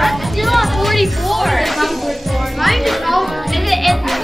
94. Mine is over. Is it, is, I'm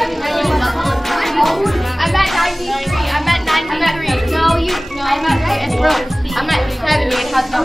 at 93. I'm at 93. No, you. No, I'm at. It's broke. I'm at 70. It has no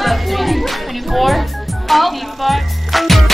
24. Oh. 25.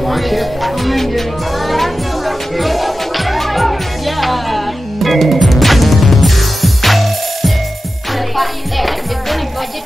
To lunch yet?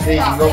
Then you go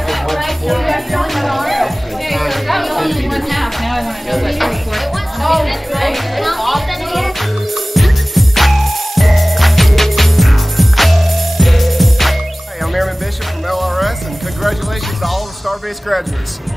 Hi, I'm Airman Bishop from LRS, and congratulations to all the Starbase graduates.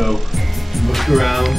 So look around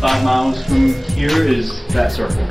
five miles from here is that circle.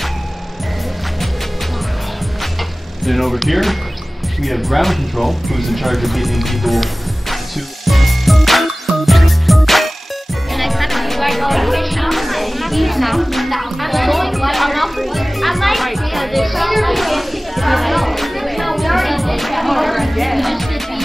Then over here, we have ground control, who's in charge of getting people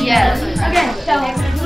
Yes. Okay, so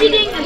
sign in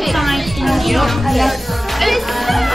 you. Wait,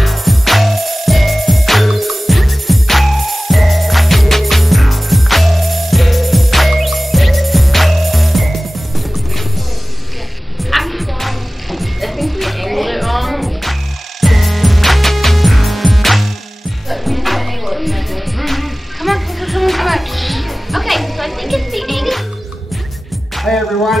Hi everyone,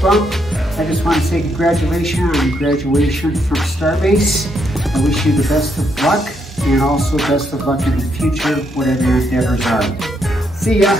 Bump. I just want to say congratulations on graduation from Starbase. I wish you the best of luck and also best of luck in the future, whatever your endeavors are. See ya.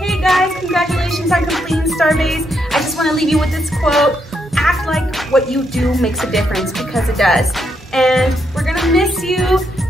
Hey guys, congratulations on completing Starbase. I just want to leave you with this quote. Act like what you do makes a difference because it does. And we're going to miss you.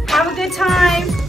Have a good time.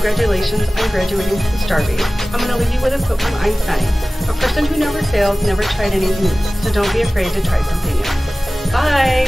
Congratulations on graduating from Starbase. I'm going to leave you with a quote from Einstein. A person who never fails never tried anything new, so don't be afraid to try something new. Bye!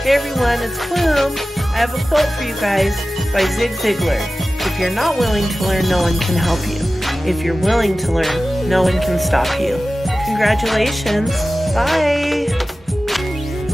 Hey everyone, it's Plume. I have a quote for you guys by Zig Ziglar. If you're not willing to learn, no one can help you. If you're willing to learn, no one can stop you. Congratulations. Bye.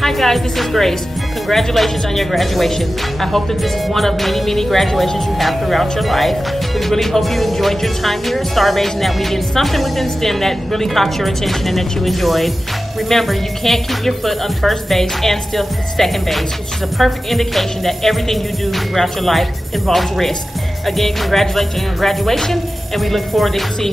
Hi guys, this is Grace. Congratulations on your graduation. I hope that this is one of many, many graduations you have throughout your life. We really hope you enjoyed your time here at Starbase and that we did something within STEM that really caught your attention and that you enjoyed. Remember, you can't keep your foot on first base and still second base, which is a perfect indication that everything you do throughout your life involves risk. Again, congratulations on your graduation, and we look forward to seeing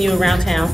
you around town.